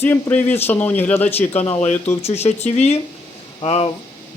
Всім привіт, шановні глядачі каналу YouTube Чуча ТВ.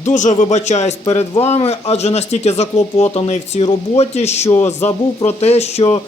Дуже вибачаюсь перед вами, адже настільки заклопотаний в цій роботі, що забув про те, що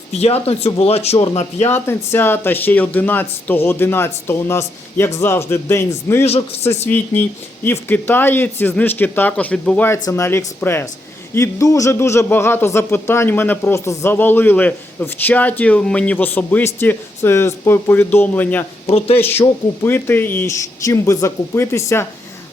в п'ятницю була Чорна п'ятниця, та ще й 11-го 11 у нас, як завжди, день знижок всесвітній. І в Китаї ці знижки також відбуваються на AliExpress. І дуже-дуже багато запитань мене просто завалили в чаті, мені в особисті е, повідомлення про те, що купити і чим би закупитися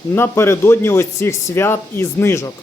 напередодні ось цих свят і знижок.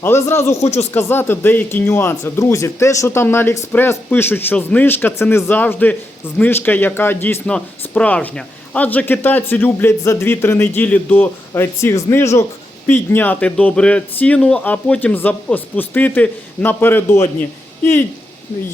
Але зразу хочу сказати деякі нюанси. Друзі, те, що там на AliExpress пишуть, що знижка, це не завжди знижка, яка дійсно справжня. Адже китайці люблять за 2-3 неділі до е, цих знижок підняти добре ціну, а потім спустити напередодні. І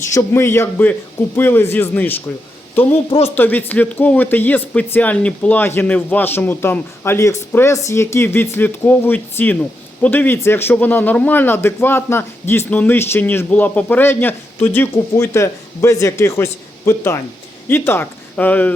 щоб ми якби купили зі знижкою. Тому просто відслідковуйте, є спеціальні плагіни в вашому там AliExpress, які відслідковують ціну. Подивіться, якщо вона нормальна, адекватна, дійсно нижче, ніж була попередня, тоді купуйте без якихось питань. І так,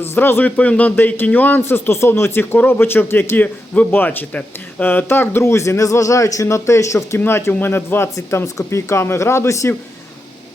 зразу відповім на деякі нюанси стосовно цих коробочок, які ви бачите. Е, Так, друзі, незважаючи на те, що в кімнаті у мене 20 там з копійками градусів,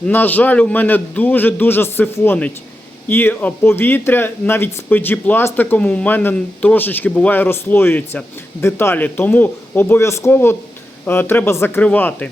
на жаль, у мене дуже-дуже сифонить. І е, повітря навіть з PG пластиком у мене трошечки буває розслоюється деталі. Тому обов'язково е, треба закривати.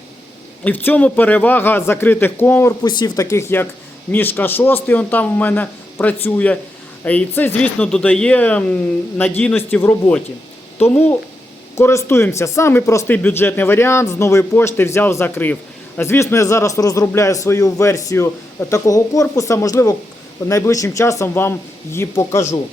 І в цьому перевага закритих корпусів, таких як мішка 6, он там в мене працює. І це, звісно, додає надійності в роботі. Тому користуємося. Самий простий бюджетний варіант з нової пошти взяв, закрив. Звісно, я зараз розробляю свою версію такого корпуса. Можливо, найближчим часом вам її покажу.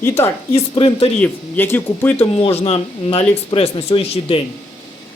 І так, із принтерів, які купити можна на AliExpress на сьогоднішній день.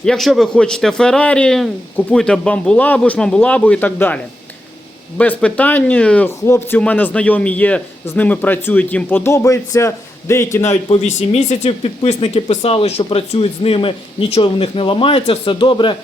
Якщо ви хочете Ferrari, купуйте бамбулабу, шмамбулабу і так далі. Без питань, хлопці у мене знайомі є, з ними працюють, їм подобається. Деякі навіть по 8 місяців підписники писали, що працюють з ними, нічого в них не ламається, все добре.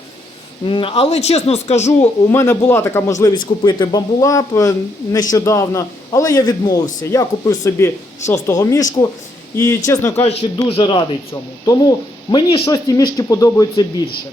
Але чесно скажу, у мене була така можливість купити бамбулап е, нещодавно, але я відмовився. Я купив собі шостого мішку і, чесно кажучи, дуже радий цьому. Тому мені шості мішки подобаються більше.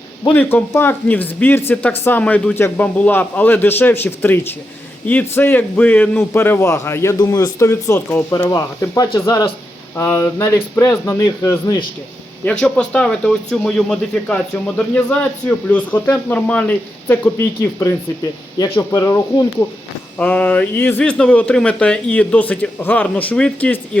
Вони компактні, в збірці так само йдуть, як бамбулап, але дешевші втричі. І це якби ну, перевага. Я думаю, 100% перевага. Тим паче зараз а, на AliExpress на них е, знижки. Якщо поставити ось цю мою модифікацію, модернізацію, плюс хотент нормальний, це копійки, в принципі, якщо в перерахунку. А, і звісно, ви отримаєте і досить гарну швидкість, і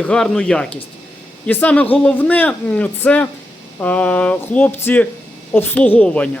гарну якість. І саме головне це а, хлопці обслуговування.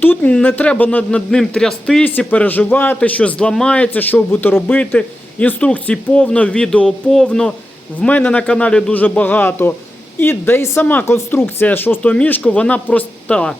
Тут не треба над, над ним трястись і переживати, що зламається, що ви будете робити. Інструкцій повно, відео повно. В мене на каналі дуже багато. І да і сама конструкція шостого мішку, вона проста.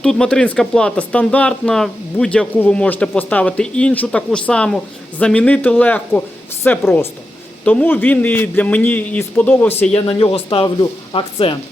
Тут материнська плата стандартна, будь-яку ви можете поставити іншу таку ж саму, замінити легко, все просто. Тому він і для мені і сподобався, я на нього ставлю акцент.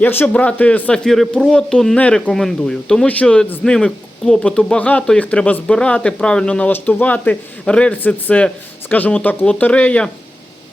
Якщо брати Сафіри Pro, то не рекомендую, тому що з ними клопоту багато, їх треба збирати, правильно налаштувати. Рельси це, скажімо так, лотерея.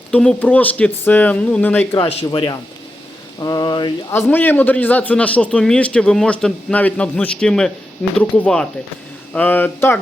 Тому прошки це ну, не найкращий варіант. Е, А з моєю модернізацією на шостому мішці ви можете навіть над гнучкими друкувати. Е, Так,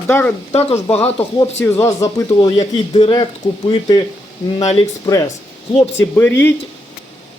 також багато хлопців з вас запитували, який директ купити на AliExpress. Хлопці, беріть,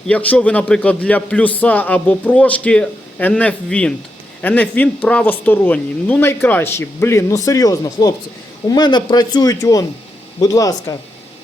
якщо ви, наприклад, для плюса або прошки NF Wind. NF Wind правосторонній. Ну найкращий. Блін, ну серйозно, хлопці. У мене працюють он, будь ласка.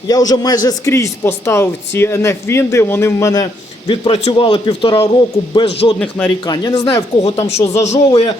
Я вже майже скрізь поставив ці NF Вінди, вони в мене відпрацювали півтора року без жодних нарікань. Я не знаю, в кого там що зажовує.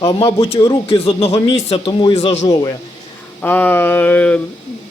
Мабуть, руки з одного місця, тому і зажовує.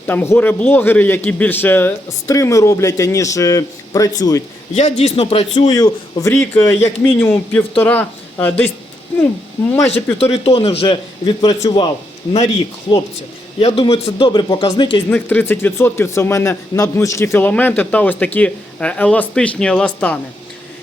Там горе-блогери, які більше стрими роблять, аніж е, працюють. Я дійсно працюю в рік, е, як мінімум, півтора, е, десь ну, майже півтори тони вже відпрацював на рік, хлопці. Я думаю, це добрий показник, із них 30% це в мене надгнучкі філаменти та ось такі еластичні еластани.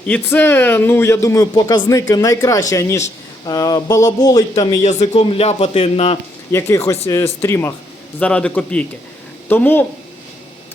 І це, ну я думаю, показник найкраще, ніж балаболить там і язиком ляпати на якихось стрімах заради копійки. Тому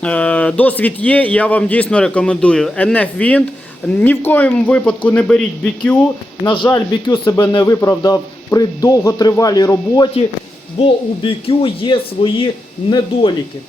Е, Досвід є, я вам дійсно рекомендую. NF Wind. Ні в коєму випадку не беріть BQ. На жаль, BQ себе не виправдав при довготривалій роботі, бо у BQ є свої недоліки.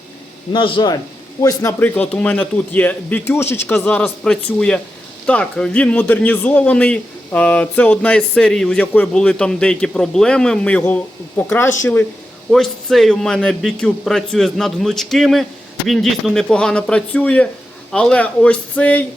На жаль, ось, наприклад, у мене тут є BQ-шечка зараз працює. Так, він модернізований. Е, Це одна із серій, у якої були там деякі проблеми. Ми його покращили. Ось цей у мене BQ працює з надгнучкими. Він дійсно непогано працює. Але ось цей е,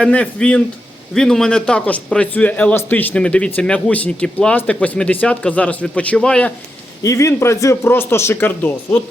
NF Wind, він у мене також працює еластичними. Дивіться, м'ягусінький пластик, 80-ка зараз відпочиває. І він працює просто шикардос. От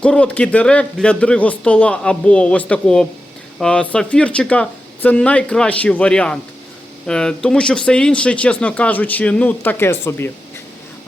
Короткий директ для дригостола або ось такого е, сафірчика це найкращий варіант. Е, тому що все інше, чесно кажучи, ну таке собі.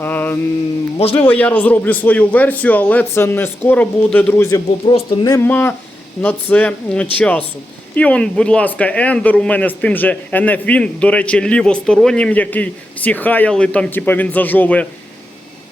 Е, можливо, я розроблю свою версію, але це не скоро буде, друзі, бо просто нема на це часу. І он, будь ласка, Ендер у мене з тим же NF він, до речі, лівостороннім, який всі хаяли, там, типа він зажовує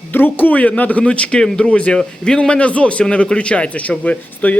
друкує над гнучким, друзі. Він у мене зовсім не виключається, щоб ви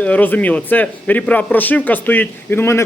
розуміли. Це ріпра прошивка стоїть, він у мене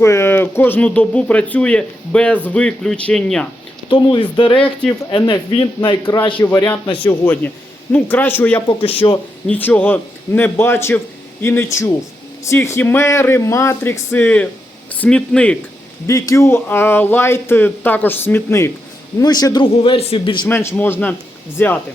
е, кожну добу працює без виключення. Тому із директів NF Wind найкращий варіант на сьогодні. Ну, кращого я поки що нічого не бачив і не чув. Всі хімери, матрикси, смітник. BQ е, також смітник. Ну, ще другу версію більш-менш можна взяти.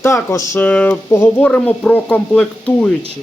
Також е, поговоримо про комплектуючі.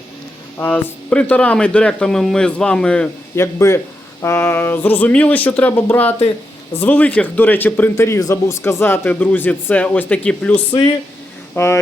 А, З принтерами і директами ми з вами якби а, зрозуміли, що треба брати. З великих, до речі, принтерів забув сказати, друзі, це ось такі плюси.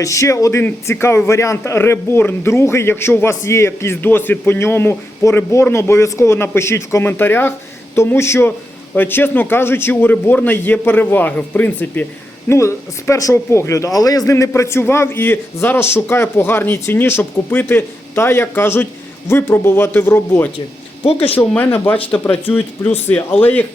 Ще один цікавий варіант Reborn 2. Якщо у вас є якийсь досвід по ньому, по Reborn, обов'язково напишіть в коментарях, тому що, е, чесно кажучи, у Reborn є переваги, в принципі. Ну, з першого погляду, але я з ним не працював і зараз шукаю по гарній ціні, щоб купити та, як кажуть, випробувати в роботі. Поки що в мене, бачите, працюють плюси, але їх,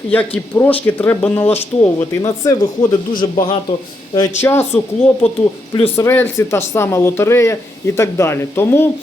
як і прошки, треба налаштовувати. І на це виходить дуже багато е, часу, клопоту, плюс рельси, та ж сама лотерея і так далі. Тому,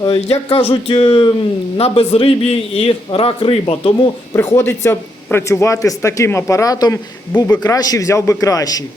е, як кажуть, е, на безрибі і рак риба. Тому приходиться працювати з таким апаратом. Був би кращий, взяв би кращий.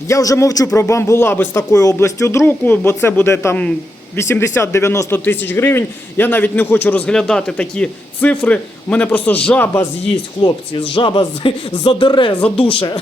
Я вже мовчу про бамбулаби з такою областю друку, бо це буде там 80-90 тисяч гривень. Я навіть не хочу розглядати такі цифри. Мене просто жаба з'їсть, хлопці. Жаба задере, задуше.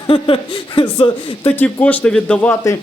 Такі кошти віддавати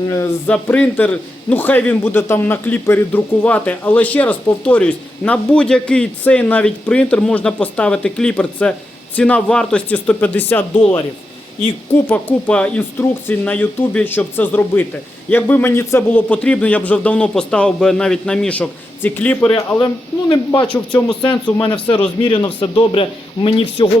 за принтер. Ну, хай він буде там на кліпері друкувати. Але ще раз повторюсь, на будь-який цей навіть принтер можна поставити кліпер. Це ціна вартості 150 доларів. І купа-купа інструкцій на Ютубі, щоб це зробити. Якби мені це було потрібно, я б вже давно поставив би навіть на мішок ці кліпери, але ну не бачу в цьому сенсу. У мене все розміряно, все добре. Мені всього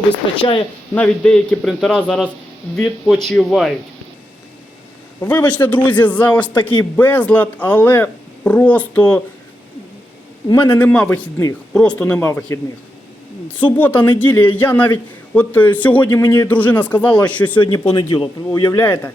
вистачає. Навіть деякі принтера зараз відпочивають. Вибачте, друзі, за ось такий безлад, але просто у мене нема вихідних. Просто нема вихідних. Субота, неділя, я навіть. От е, сьогодні мені дружина сказала, що сьогодні понеділок. Уявляєте?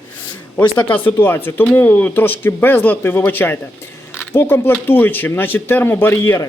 Ось така ситуація. Тому трошки безлад і вибачайте. По комплектуючим, значить, термобар'єри.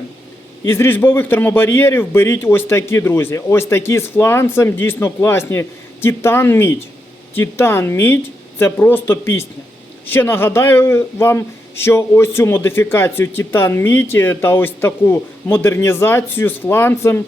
Із різьбових термобар'єрів беріть ось такі, друзі. Ось такі з фланцем, дійсно класні. Титан мідь. Титан мідь це просто пісня. Ще нагадаю вам, що ось цю модифікацію Титан мідь та ось таку модернізацію з фланцем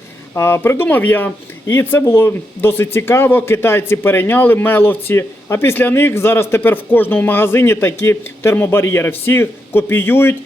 придумав я. І це було досить цікаво. Китайці перейняли меловці. А після них зараз тепер в кожному магазині такі термобар'єри. Всі копіюють.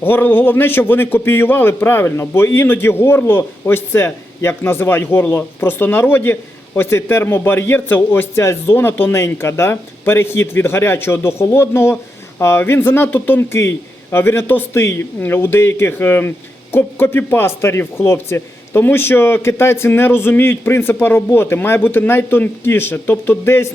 Головне, щоб вони копіювали правильно, бо іноді горло, ось це, як називають горло в простонароді, ось цей термобар'єр, це ось ця зона тоненька, да? перехід від гарячого до холодного. Він занадто тонкий, а, вірне, товстий у деяких ем, коп- копіпастерів, хлопці. Тому що китайці не розуміють принципу роботи, має бути найтонкіше, тобто десь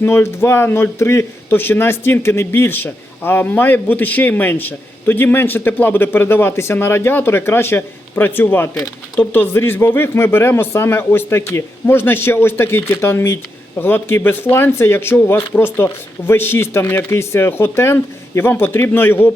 0,2-0,3 товщина стінки не більше, а має бути ще й менше. Тоді менше тепла буде передаватися на радіатор і краще працювати. Тобто з різьбових ми беремо саме ось такі. Можна ще ось такий титан мідь гладкий без фланця, якщо у вас просто V6 там якийсь хотенд, і вам потрібно його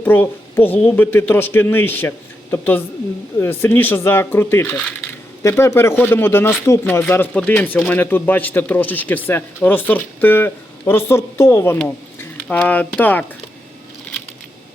поглубити трошки нижче. тобто е, сильніше закрутити. Тепер переходимо до наступного. Зараз подивимося. У мене тут, бачите, трошечки все розсортовано. А, так.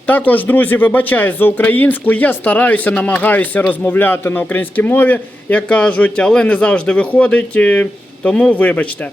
Також, друзі, вибачаюсь за українську. Я стараюся, намагаюся розмовляти на українській мові, як кажуть, але не завжди виходить, е, тому вибачте.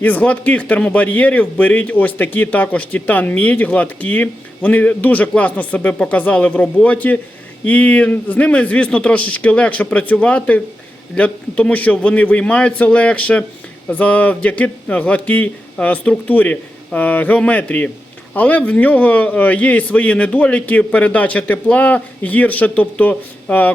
Із гладких термобар'єрів беріть ось такі також титан мідь, гладкі. Вони дуже класно себе показали в роботі. І з ними, звісно, трошечки легше працювати, для, тому що вони виймаються легше завдяки гладкій е, структурі, е, геометрії. Але в нього е, є і свої недоліки, передача тепла гірше, тобто е,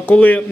коли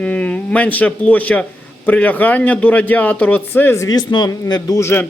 менша площа прилягання до радіатору, це, звісно, не дуже,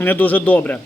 не дуже добре.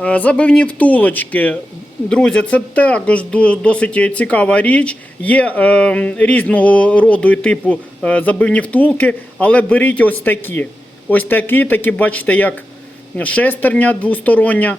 Е, Забивні втулочки, друзі, це також досить цікава річ. Є е, різного роду і типу е, забивні втулки, але беріть ось такі. Ось такі, такі, бачите, як шестерня двостороння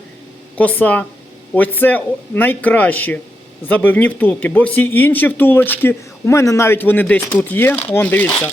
коса. Ось це найкращі забивні втулки, бо всі інші втулочки, у мене навіть вони десь тут є. Вон, дивіться.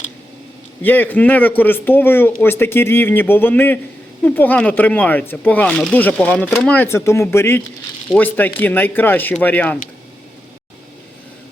Я їх не використовую ось такі рівні, бо вони ну, погано тримаються. Погано, дуже погано тримаються, тому беріть ось такі найкращі варіанти.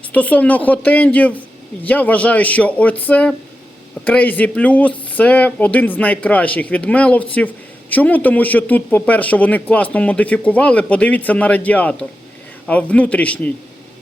Стосовно хотендів, я вважаю, що оце Crazy Plus це один з найкращих від меловців. Чому? Тому що тут, по-перше, вони класно модифікували. Подивіться на радіатор внутрішній.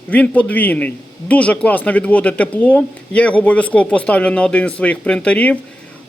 Він подвійний. Дуже класно відводить тепло. Я його обов'язково поставлю на один із своїх принтерів.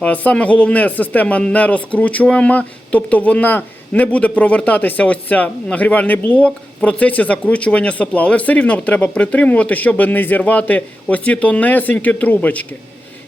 Саме головне, система не розкручуєма, тобто вона не буде провертатися ось ця нагрівальний блок в процесі закручування сопла. Але все рівно треба притримувати, щоб не зірвати ось ці тонесенькі трубочки.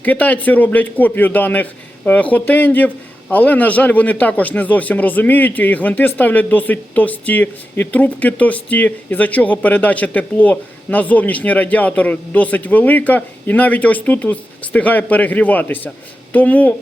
Китайці роблять копію даних е, хотендів, але, на жаль, вони також не зовсім розуміють. І гвинти ставлять досить товсті, і трубки товсті, і за чого передача тепло на зовнішній радіатор досить велика, і навіть ось тут встигає перегріватися. Тому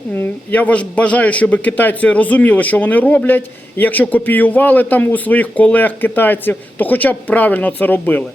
я бажаю, щоб китайці розуміли, що вони роблять. І якщо копіювали там у своїх колег китайців, то хоча б правильно це робили.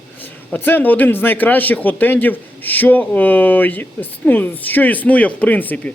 Це один з найкращих хотендів, що, е, ну, що існує в принципі.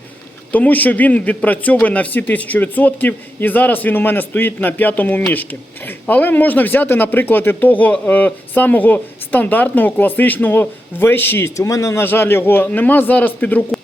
Тому що він відпрацьовує на всі 1000% і зараз він у мене стоїть на п'ятому мішки. Але можна взяти, наприклад, і того е, самого стандартного класичного V6. У мене, на жаль, його нема зараз під рукою.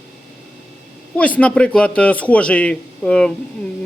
Ось, наприклад, е, схожий е,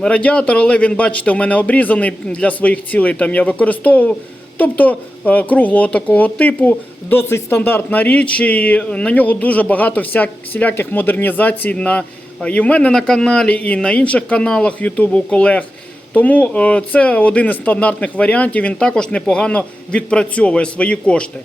радіатор, але він, бачите, у мене обрізаний для своїх цілей там я використовував. Тобто е, круглого такого типу, досить стандартна річ, і на нього дуже багато всяк, всіляких модернізацій на, і в мене на каналі, і на інших каналах у колег. Тому це один із стандартних варіантів, він також непогано відпрацьовує свої кошти.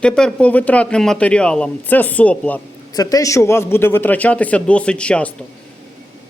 Тепер по витратним матеріалам. Це сопла. Це те, що у вас буде витрачатися досить часто.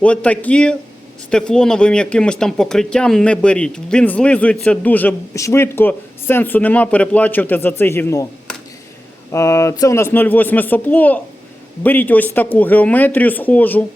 От такі з тефлоновим якимось там покриттям не беріть. Він злизується дуже швидко, сенсу нема переплачувати за це гівно. Це у нас 0,8 сопло. Беріть ось таку геометрію схожу.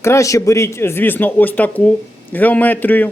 Краще беріть, звісно, ось таку геометрію.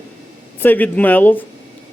Це від мелов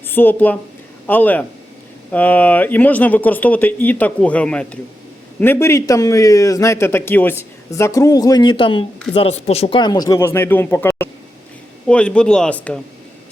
сопла. Але е, і можна використовувати і таку геометрію. Не беріть там, е, знаєте, такі ось закруглені. Там, зараз пошукаю, можливо, знайду вам покажу. Ось, будь ласка.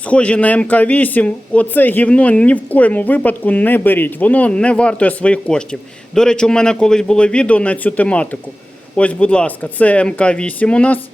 Схожі на МК8, оце гівно ні в коєму випадку не беріть. Воно не вартує своїх коштів. До речі, у мене колись було відео на цю тематику. Ось, будь ласка, це МК8 у нас.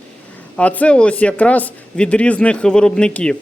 А це ось якраз від різних виробників.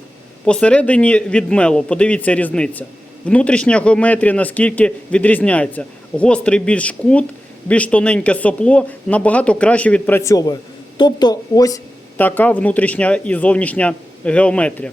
Посередині від мелу, подивіться різниця. Внутрішня геометрія наскільки відрізняється. Гострий більш кут, більш тоненьке сопло набагато краще відпрацьовує. Тобто ось така внутрішня і зовнішня геометрія.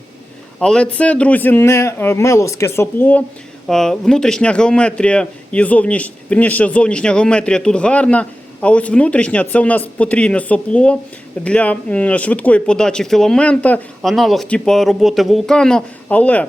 Але це, друзі, не е, меловське сопло. Е, Внутрішня геометрія і зовніш... вірніше, зовнішня геометрія тут гарна. А ось внутрішня це у нас потрійне сопло для швидкої подачі філамента, аналог типу роботи вулкану. Але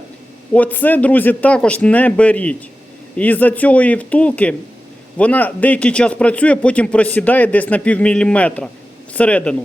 оце, друзі, також не беріть. І за цього і втулки вона деякий час працює, потім просідає десь на пів міліметра всередину.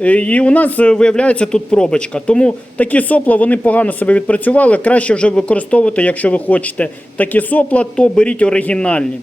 Е, І у нас е, виявляється тут пробочка. Тому такі сопла вони погано себе відпрацювали. Краще вже використовувати, якщо ви хочете такі сопла, то беріть оригінальні.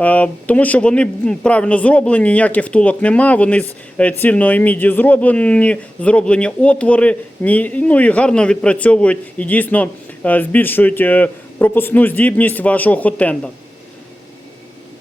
Е, Тому що вони правильно зроблені, ніяких втулок нема, вони з цільної міді зроблені, зроблені отвори, ну і гарно відпрацьовують і дійсно збільшують пропускну здібність вашого хотенда.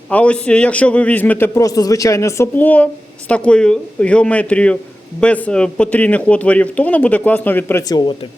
А ось е, якщо ви візьмете просто звичайне сопло з такою геометрією, без е, потрійних отворів, то воно буде класно відпрацьовувати.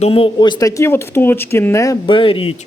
Тому ось такі от втулочки не беріть.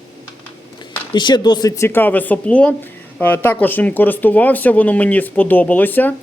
І ще досить цікаве сопло. Е, Також ним користувався, воно мені сподобалося.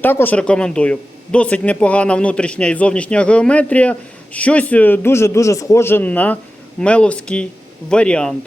Також рекомендую. Досить непогана внутрішня і зовнішня геометрія. Щось дуже-дуже схоже на меловський варіант.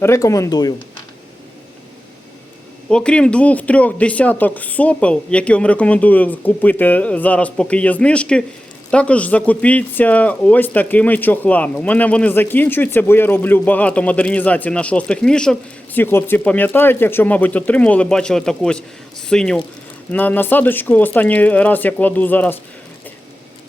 Рекомендую. Окрім двох-трьох десяток сопел, які вам рекомендую купити зараз, поки є знижки, також закупіться ось такими чохлами. У мене вони закінчуються, бо я роблю багато модернізацій на шостих мішок. Всі хлопці пам'ятають, якщо, мабуть, отримували, бачили таку ось синю насадочку. Останній раз я кладу зараз.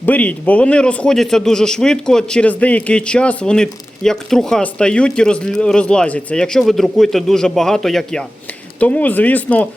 Беріть, бо вони розходяться дуже швидко. Через деякий час вони як труха стають і розл- розлазяться, якщо ви друкуєте дуже багато, як я. Тому, звісно,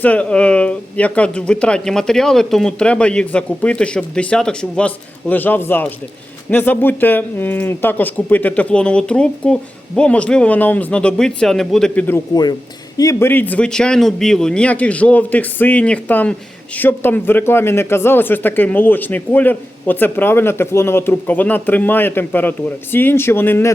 це е, як кажуть, витратні матеріали, тому треба їх закупити, щоб десяток, щоб у вас лежав завжди. Не забудьте м, також купити тефлонову трубку, бо, можливо, вона вам знадобиться, а не буде під рукою. І беріть звичайну білу, ніяких жовтих, синіх, там, щоб там в рекламі не казалось, ось такий молочний колір. Оце правильна тефлонова трубка. Вона тримає температури. Всі інші вони не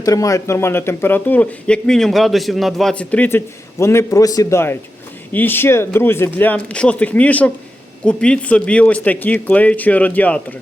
тримають нормальну температуру, як мінімум градусів на 20-30 вони просідають. І ще, друзі, для шостих мішок купіть собі ось такі клеючі радіатори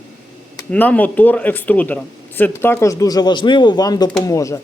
на мотор екструдера. Це також дуже важливо, вам допоможе.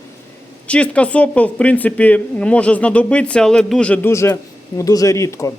Чистка сопел, в принципі, може знадобитися, але дуже-дуже дуже рідко.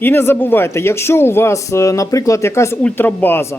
І не забувайте, якщо у вас, е, наприклад, якась ультрабаза,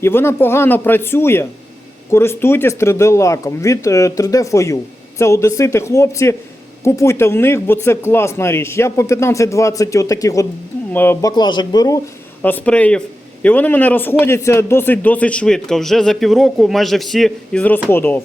і вона погано працює, користуйтесь 3D-лаком від е, 3D FOU. Це одесити, хлопці, купуйте в них, бо це класна річ. Я по 15-20 отаких от м, е, баклажок беру, е, спреїв, і вони мене розходяться досить-досить швидко. Вже за півроку майже всі ізрозходував.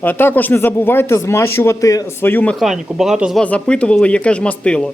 А також не забувайте змащувати свою механіку. Багато з вас запитували, яке ж мастило.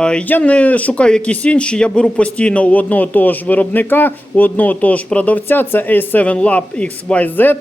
А, Я не шукаю якісь інші, я беру постійно у одного того ж виробника, у одного того ж продавця. Це A7 Lab XYZ.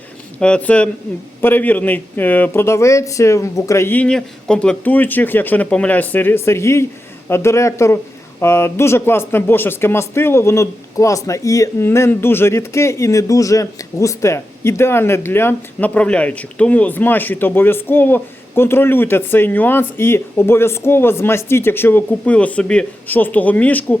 Е, Це м, перевірений е, продавець е, в Україні, комплектуючих, якщо не помиляюсь, Сергій, е, директор. Е, Дуже класне бошевське мастило, воно класне і не дуже рідке, і не дуже густе. Ідеальне для направляючих. Тому змащуйте обов'язково, контролюйте цей нюанс і обов'язково змастіть, якщо ви купили собі шостого мішку,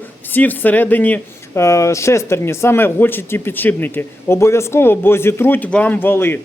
всі всередині е, шестерні, саме гольчаті підшипники. Обов'язково, бо зітруть вам вали.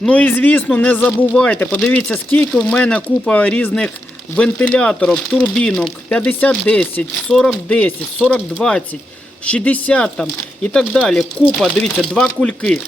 Ну і звісно, не забувайте, подивіться, скільки в мене купа різних вентиляторів, турбінок, 5010, 4010, 4020, 60 там і так далі. Купа, дивіться, два кульки.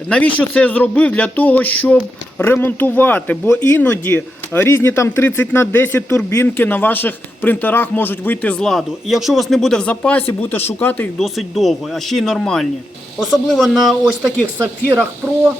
Навіщо це зробив? Для того, щоб ремонтувати, бо іноді е, різні там 30 на 10 турбінки на ваших принтерах можуть вийти з ладу. І якщо у вас не буде в запасі, будете шукати їх досить довго, а ще й нормальні. Особливо на ось таких сапфірах Pro,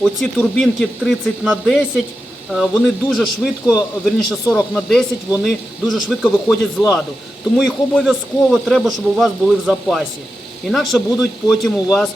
оці турбінки 30 на 10, е, вони дуже швидко, верніше 40 на 10, вони дуже швидко виходять з ладу. Тому їх обов'язково треба, щоб у вас були в запасі. Інакше будуть потім у вас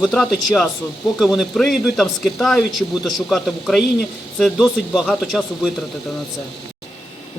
витрати часу. Поки вони прийдуть там з Китаю чи будете шукати в Україні, це досить багато часу витратити на це.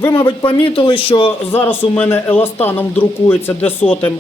Ви, мабуть, помітили, що зараз у мене еластаном друкується десотим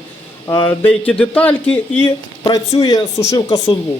деякі детальки і працює сушилка Sunlu.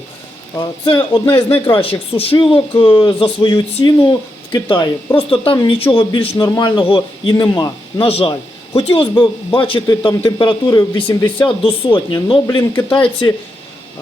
Е, Це одна із найкращих сушилок е, за свою ціну в Китаї. Просто там нічого більш нормального і нема. На жаль. Хотілося б бачити там температури 80 до сотні. Но, блін, китайці. Е,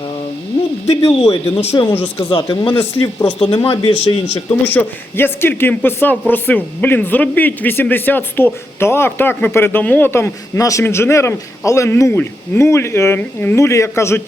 Ну, дебілоїди, ну що я можу сказати? У мене слів просто нема більше інших. Тому що я скільки їм писав, просив, блін, зробіть 80-100. Так, так, ми передамо там нашим інженерам, але нуль. Нуль, е, нуль, як кажуть,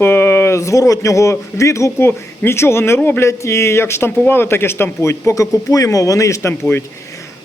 е, зворотнього відгуку, нічого не роблять. І як штампували, так і штампують. Поки купуємо, вони і штампують.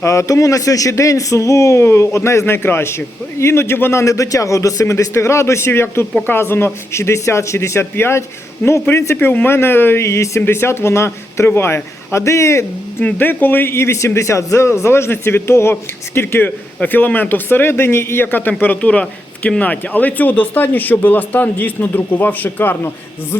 Тому на сьогоднішній день Сулу одна із найкращих. Іноді вона не дотягує до 70 градусів, як тут показано, 60-65. Ну, в принципі, у мене і 70 вона триває. А де, деколи і 80, в залежності від того, скільки філаменту всередині і яка температура в кімнаті. Але цього достатньо, щоб еластан дійсно друкував шикарно з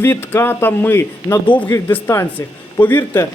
відкатами на довгих дистанціях. Повірте,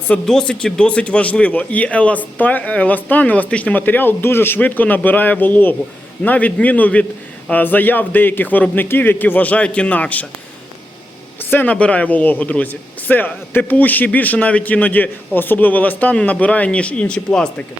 це досить і досить важливо. І еластан, еластичний матеріал дуже швидко набирає вологу, на відміну від заяв деяких виробників, які вважають інакше. Все набирає вологу, друзі. Все типущі більше навіть іноді, особливо еластан, набирає, ніж інші пластики.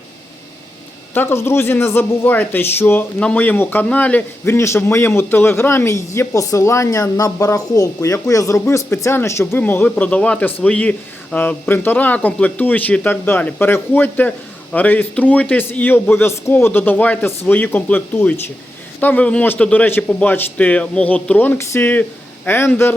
Також, друзі, не забувайте, що на моєму каналі, вірніше в моєму телеграмі, є посилання на барахолку, яку я зробив спеціально, щоб ви могли продавати свої е, принтера, комплектуючі і так далі. Переходьте, реєструйтесь і обов'язково додавайте свої комплектуючі. Там ви можете, до речі, побачити мого Тронксі, Ендер.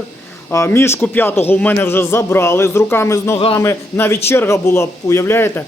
Мішку п'ятого в мене вже забрали з руками, з ногами. Навіть черга була, уявляєте?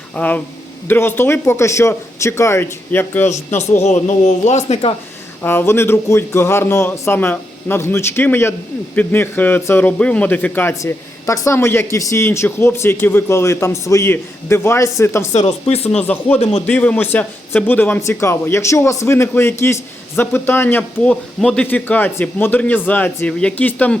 Дригостоли поки що чекають як на свого нового власника. Вони друкують гарно саме над гнучкими. Я під них е, це робив модифікації. Так само, як і всі інші хлопці, які виклали там свої девайси, там все розписано. Заходимо, дивимося. Це буде вам цікаво. Якщо у вас виникли якісь запитання по модифікації, модернізації, якісь там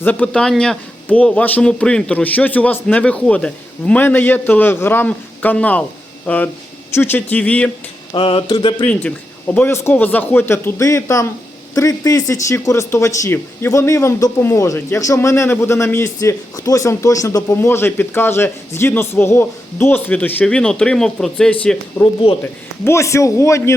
запитання по вашому принтеру, щось у вас не виходить. В мене є телеграм-канал. Е, Чуча ТВ 3D принтинг. Обов'язково заходьте туди, там 3 тисячі користувачів, і вони вам допоможуть. Якщо мене не буде на місці, хтось вам точно допоможе і підкаже згідно свого досвіду, що він отримав в процесі роботи. Бо сьогодні,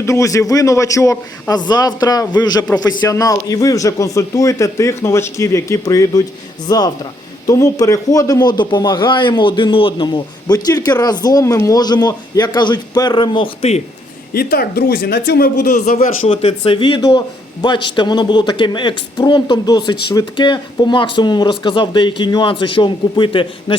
друзі, ви новачок, а завтра ви вже професіонал, і ви вже консультуєте тих новачків, які прийдуть завтра. Тому переходимо, допомагаємо один одному, бо тільки разом ми можемо, як кажуть, перемогти. І так, друзі, на цьому я буду завершувати це відео. Бачите, воно було таким експромтом, досить швидке. По максимуму розказав деякі нюанси, що вам купити на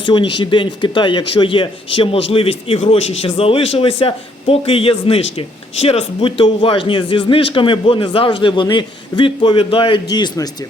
сьогоднішній день в Китаї, якщо є ще можливість і гроші ще залишилися, поки є знижки. Ще раз будьте уважні зі знижками, бо не завжди вони відповідають дійсності.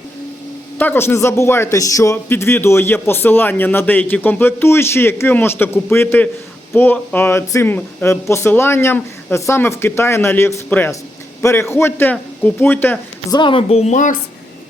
Також не забувайте, що під відео є посилання на деякі комплектуючі, які ви можете купити по е, цим е, посиланням е, саме в Китаї на AliExpress. Переходьте, купуйте. З вами був Макс.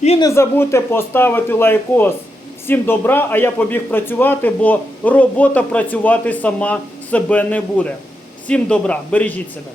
І не забудьте поставити лайкос. Всім добра, а я побіг працювати, бо робота працювати сама себе не буде. Всім добра, бережіть себе.